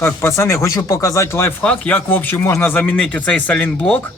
Так, пацани, хочу показати лайфхак, як в общем, можна замінити оцей салінблок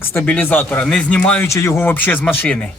стабілізатора, не знімаючи його взагалі з машини.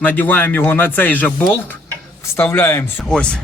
Надіваємо його на цей же болт, вставляємо ось.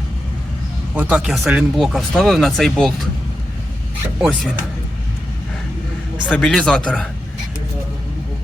Отак я салінблока вставив на цей болт. Ось він. Стабілізатора.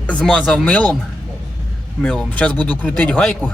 Змазав милом. Милом. Зараз буду крутити гайку,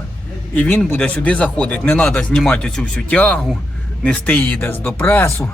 і він буде сюди заходити. Не треба знімати оцю всю тягу, нести її десь до пресу.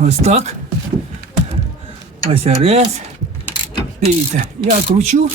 Ось так. Ось РС. Дивіться, я кручу,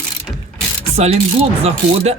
салінблок заходить.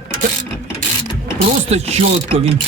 Просто чітко він.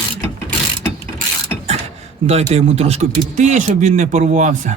Дайте йому трошки піти, щоб він не порвався.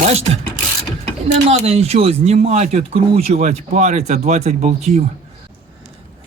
Бачите? Не треба нічого знімати, відкручувати, париться 20 болтів.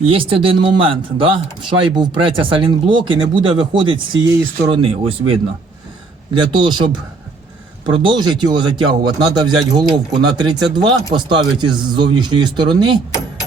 Є один момент, да? в шайбу впреться салінблок і не буде виходити з цієї сторони. Ось видно. Для того, щоб продовжити його затягувати, треба взяти головку на 32, поставити з зовнішньої сторони,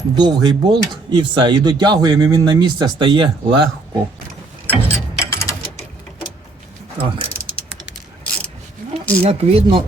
довгий болт і все. І дотягуємо, і він на місце стає легко. Так. Як видно,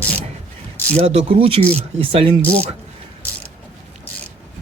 я докручую і салінблок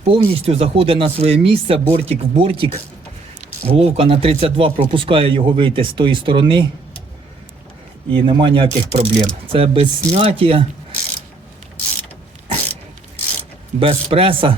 повністю заходить на своє місце, бортик в бортик. Головка на 32 пропускає його вийти з тої сторони. І нема ніяких проблем. Це без сняття, без преса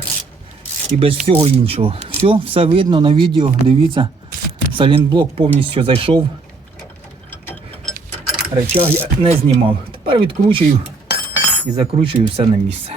і без всього іншого. Все, все видно на відео, дивіться. Салінблок повністю зайшов. Речаг я не знімав. Тепер відкручую і закручую все на місце.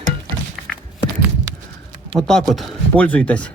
Отак от, пользуйтесь.